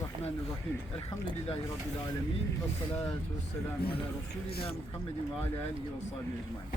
Bismillahirrahmanirrahim. Elhamdülillahi Rabbil alemin. Ve salatu ve selamu ala Resulina Muhammedin ve ala alihi ve sahbihi ecmain.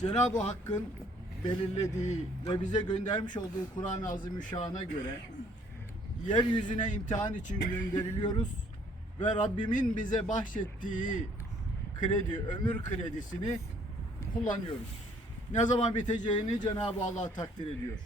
Cenab-ı Hakk'ın belirlediği ve bize göndermiş olduğu Kur'an-ı Azimüşşan'a göre yeryüzüne imtihan için gönderiliyoruz ve Rabbimin bize bahşettiği kredi, ömür kredisini kullanıyoruz. Ne zaman biteceğini Cenab-ı Allah takdir ediyor.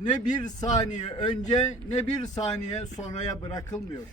Ne bir saniye önce ne bir saniye sonraya bırakılmıyor.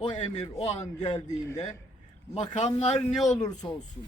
O emir o an geldiğinde makamlar ne olursa olsun,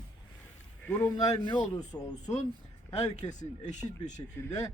durumlar ne olursa olsun herkesin eşit bir şekilde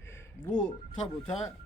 bu tabuta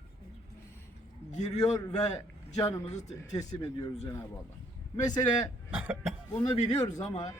giriyor ve canımızı te- teslim ediyoruz Cenab-ı Allah. Mesele bunu biliyoruz ama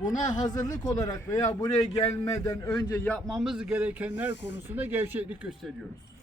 buna hazırlık olarak veya buraya gelmeden önce yapmamız gerekenler konusunda gevşeklik gösteriyoruz.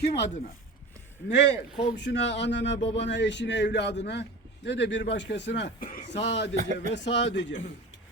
Kim adına? Ne komşuna, anana, babana, eşine, evladına ne de bir başkasına sadece ve sadece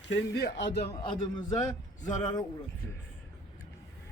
kendi adım, adımıza zarara uğratıyoruz.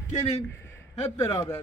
Gelin hep beraber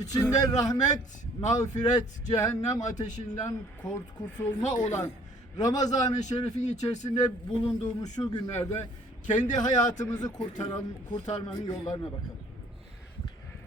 içinde rahmet, mağfiret, cehennem ateşinden kurt- kurtulma olan Ramazan-ı Şerif'in içerisinde bulunduğumuz şu günlerde kendi hayatımızı kurtaran, kurtarmanın yollarına bakalım.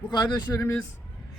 Bu kardeşlerimiz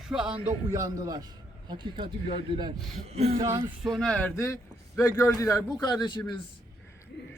şu anda uyandılar. Hakikati gördüler. İmtihan sona erdi ve gördüler. Bu kardeşimiz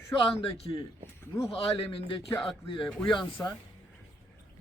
şu andaki ruh alemindeki aklıyla uyansa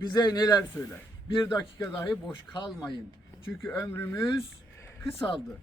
bize neler söyler? Bir dakika dahi boş kalmayın. Çünkü ömrümüz kısaldı.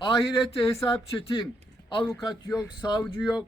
Ahirette hesap çetin. Avukat yok, savcı yok.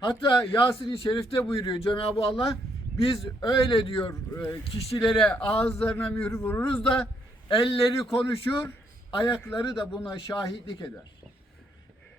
Hatta Yasin-i Şerif'te buyuruyor Cenab-ı Allah biz öyle diyor e, kişilere ağızlarına mühür vururuz da elleri konuşur, ayakları da buna şahitlik eder.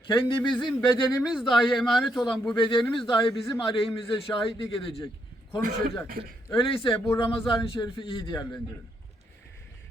Kendimizin bedenimiz dahi emanet olan bu bedenimiz dahi bizim aleyhimize şahitlik edecek, konuşacak. Öyleyse bu Ramazan-ı Şerif'i iyi değerlendirelim.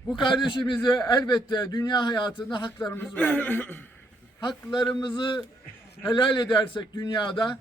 Bu kardeşimize elbette dünya hayatında haklarımız var. Haklarımızı helal edersek dünyada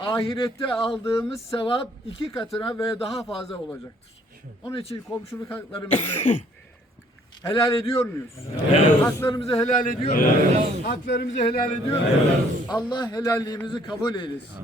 ahirette aldığımız sevap iki katına ve daha fazla olacaktır. Onun için komşuluk haklarımızı helal ediyor muyuz? Haklarımızı helal ediyor muyuz? Haklarımızı helal ediyor muyuz? Allah helalliğimizi kabul eylesin.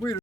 Buyurun.